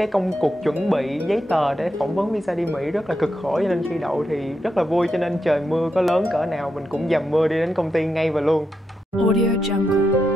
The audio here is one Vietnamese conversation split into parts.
cái công cuộc chuẩn bị giấy tờ để phỏng vấn visa đi Mỹ rất là cực khổ, cho nên khi đậu thì rất là vui, cho nên trời mưa có lớn cỡ nào mình cũng dầm mưa đi đến công ty ngay và luôn Audio Jungle.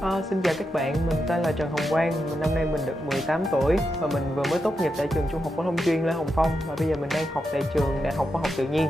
À, xin chào các bạn, mình tên là Trần Hồng Quang, mình năm nay mình được 18 tuổi và mình vừa mới tốt nghiệp tại trường Trung học phổ thông chuyên Lê Hồng Phong và bây giờ mình đang học tại trường Đại học Khoa học Tự nhiên.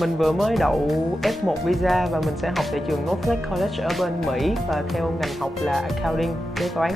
Mình vừa mới đậu F1 visa và mình sẽ học tại trường Northwest College ở bên Mỹ và theo ngành học là Accounting, kế toán.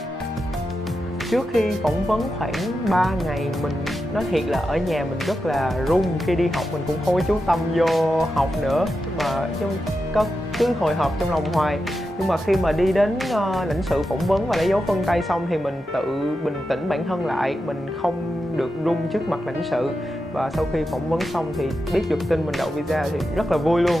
Trước khi phỏng vấn khoảng 3 ngày mình nói thiệt là ở nhà mình rất là run. Khi đi học mình cũng không có chú tâm vô học nữa mà trong có cứ hồi hộp trong lòng hoài. Nhưng mà khi mà đi đến uh, lãnh sự phỏng vấn và lấy dấu phân tay xong thì mình tự bình tĩnh bản thân lại. Mình không được run trước mặt lãnh sự. Và sau khi phỏng vấn xong thì biết được tin mình đậu visa thì rất là vui luôn.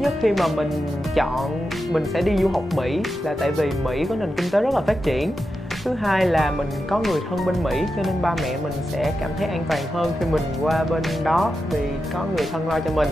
Nhất khi mà mình chọn mình sẽ đi du học Mỹ là tại vì Mỹ có nền kinh tế rất là phát triển. Thứ hai là mình có người thân bên Mỹ cho nên ba mẹ mình sẽ cảm thấy an toàn hơn khi mình qua bên đó vì có người thân lo cho mình.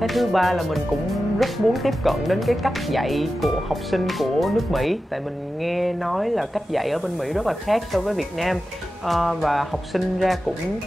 Cái thứ ba là mình cũng rất muốn tiếp cận đến cái cách dạy của học sinh của nước Mỹ tại mình nghe nói là cách dạy ở bên Mỹ rất là khác so với Việt Nam. À, và học sinh ra cũng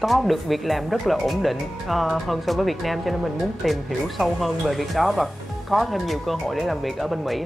có được việc làm rất là ổn định uh, hơn so với Việt Nam cho nên mình muốn tìm hiểu sâu hơn về việc đó và có thêm nhiều cơ hội để làm việc ở bên Mỹ.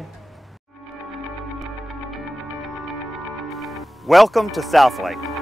Welcome to Southlake.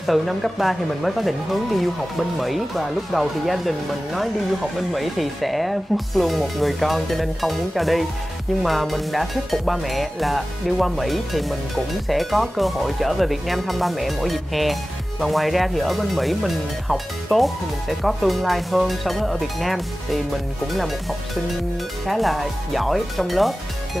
Từ năm cấp 3 thì mình mới có định hướng đi du học bên Mỹ và lúc đầu thì gia đình mình nói đi du học bên Mỹ thì sẽ mất luôn một người con cho nên không muốn cho đi. Nhưng mà mình đã thuyết phục ba mẹ là đi qua Mỹ thì mình cũng sẽ có cơ hội trở về Việt Nam thăm ba mẹ mỗi dịp hè. Và ngoài ra thì ở bên Mỹ mình học tốt thì mình sẽ có tương lai hơn so với ở Việt Nam thì mình cũng là một học sinh khá là giỏi trong lớp, cho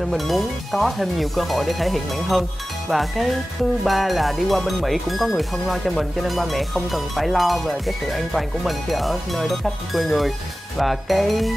nên mình muốn có thêm nhiều cơ hội để thể hiện bản thân và cái thứ ba là đi qua bên Mỹ cũng có người thân lo cho mình cho nên ba mẹ không cần phải lo về cái sự an toàn của mình khi ở nơi đất khách quê người và cái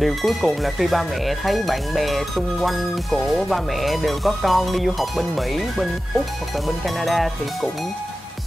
điều cuối cùng là khi ba mẹ thấy bạn bè xung quanh của ba mẹ đều có con đi du học bên Mỹ, bên Úc hoặc là bên Canada thì cũng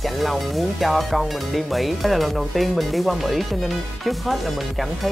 chạnh lòng muốn cho con mình đi Mỹ. đó là lần đầu tiên mình đi qua Mỹ cho nên trước hết là mình cảm thấy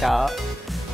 sợ.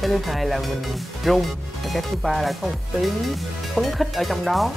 Cái thứ hai là mình run và cái thứ ba là có một tiếng phấn khích ở trong đó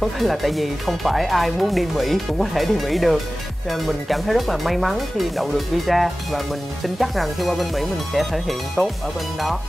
có thể là tại vì không phải ai muốn đi Mỹ cũng có thể đi Mỹ được. Nên mình cảm thấy rất là may mắn khi đậu được visa và mình tin chắc rằng khi qua bên Mỹ mình sẽ thể hiện tốt ở bên đó.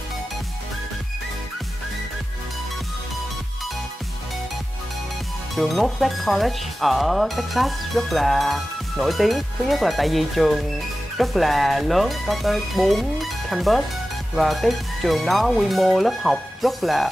Trường Northwest College ở Texas rất là nổi tiếng. Thứ nhất là tại vì trường rất là lớn, có tới 4 campus và cái trường đó quy mô lớp học rất là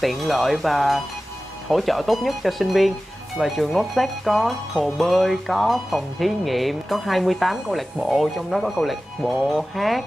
tiện lợi và hỗ trợ tốt nhất cho sinh viên. Và trường Northwest có hồ bơi, có phòng thí nghiệm, có 28 câu lạc bộ, trong đó có câu lạc bộ hát,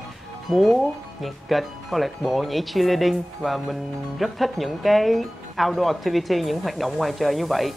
múa, nhạc kịch, câu lạc bộ nhảy cheerleading. Và mình rất thích những cái outdoor activity, những hoạt động ngoài trời như vậy.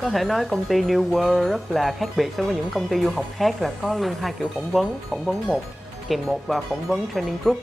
Có thể nói công ty New World rất là khác biệt so với những công ty du học khác là có luôn hai kiểu phỏng vấn, phỏng vấn một kèm một và phỏng vấn training group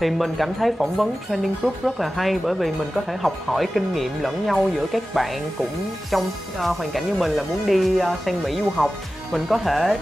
thì mình cảm thấy phỏng vấn training group rất là hay bởi vì mình có thể học hỏi kinh nghiệm lẫn nhau giữa các bạn cũng trong uh, hoàn cảnh như mình là muốn đi uh, sang Mỹ du học. Mình có thể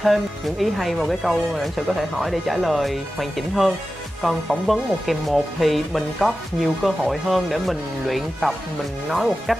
thêm những ý hay vào cái câu mà lãnh sự có thể hỏi để trả lời hoàn chỉnh hơn. Còn phỏng vấn một kèm một thì mình có nhiều cơ hội hơn để mình luyện tập mình nói một cách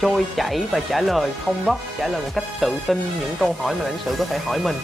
trôi chảy và trả lời không vấp trả lời một cách tự tin những câu hỏi mà lãnh sự có thể hỏi mình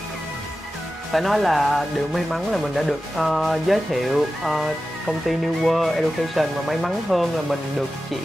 phải nói là điều may mắn là mình đã được uh, giới thiệu uh, công ty New World Education và may mắn hơn là mình được chị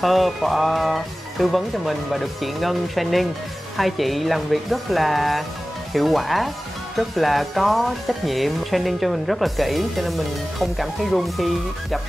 Thơ uh, tư vấn cho mình và được chị Ngân training. Hai chị làm việc rất là hiệu quả rất là có trách nhiệm training cho mình rất là kỹ cho nên mình không cảm thấy run khi gặp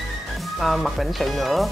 uh, mặt lãnh sự nữa.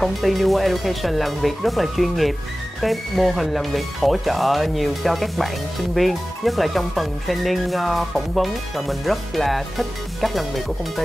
Công ty New World Education làm việc rất là chuyên nghiệp cái mô hình làm việc hỗ trợ nhiều cho các bạn sinh viên nhất là trong phần training uh, phỏng vấn và mình rất là thích cách làm việc của công ty.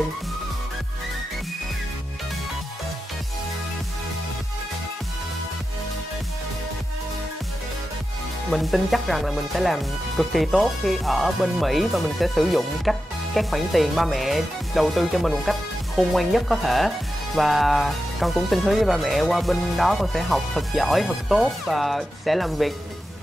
Mình tin chắc rằng là mình sẽ làm cực kỳ tốt khi ở bên Mỹ và mình sẽ sử dụng cách các khoản tiền ba mẹ đầu tư cho mình một cách khôn ngoan nhất có thể và con cũng xin hứa với ba mẹ, qua bên đó con sẽ học thật giỏi, thật tốt và sẽ làm việc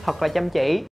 thật là chăm chỉ.